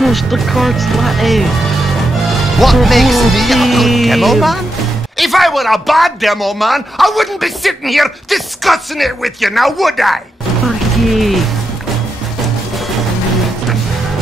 Push the carts, latte. What For makes me a good demo man? If I were a bad demo man, I wouldn't be sitting here discussing it with you now, would I? Fuck you.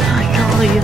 I call you.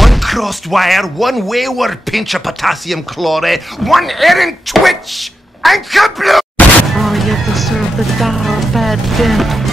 One crossed wire, one wayward pinch of potassium chlorate, one errant twitch, and kablooey! Oh, you deserve the dollar bad death.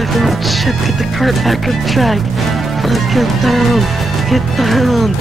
I call you. Oh shit, get the cart back on track. Get down. Get down.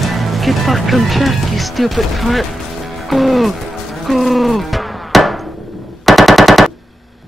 Get back on track, you stupid cart. Go. Go.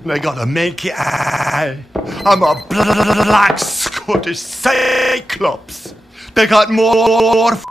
I gotta make it. I'm a black Scottish Cyclops. They got more f-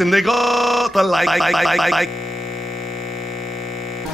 and they got the like, like, like, like, like.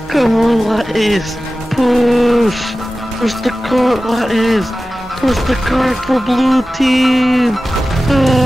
Come on, Latties. Push. Push the cart, Latties. Push the cart for blue team. Ah.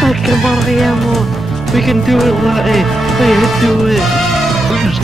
On, ammo. We can do it, Latte. We can do it. Push,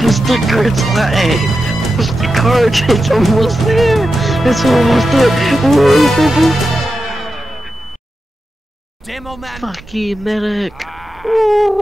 push the carts, Latte. Push the cart. It's almost there. It's almost there. Woo. Demo man. Fucking medic. Ooh.